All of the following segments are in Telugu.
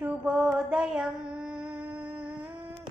శుభోదయం.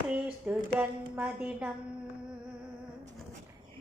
క్రీస్తు జన్మదినం.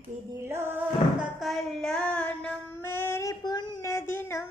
ఇది లోక కళ్యాణం. మేరీ పుణ్యదినం.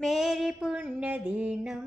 మేరీ పుణ్యదినం.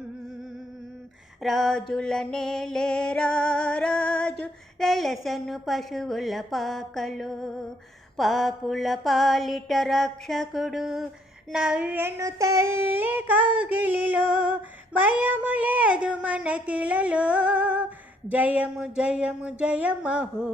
రాజుల నేలేరా రాజు వెలసను పశువుల పాకలో. పాపుల పాలిట రక్షకుడు నవ్యను తల్లి భయము లేదు మనకిలలో జయము జయము జయమహో.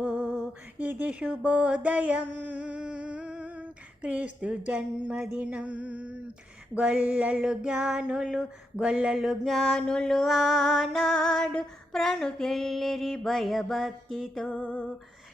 ఇది శుభోదయం. క్రీస్తు జన్మదినం. గొల్లలు జ్ఞానులు గొల్లలు జ్ఞానులు ఆనాడు ప్రణుకెళ్ళిరి భయభక్తితో.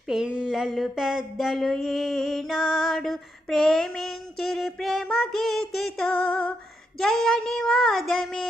పిల్లలు పెద్దలు ఈనాడు ప్రేమించిరి ప్రేమ గీతితో జయ నివాదమే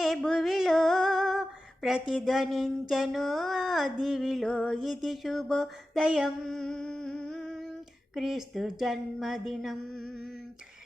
ప్రతిధ్వనించను దివిలో ఇది శుభోదయం. క్రీస్తు జన్మదినం.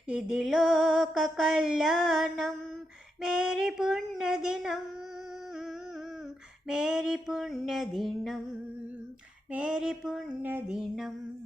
ఇది లోక కళ్యాణం. మేరీ పుణ్యదినం. మేరీ పుణ్యదినం. మేరీ పుణ్యదినం.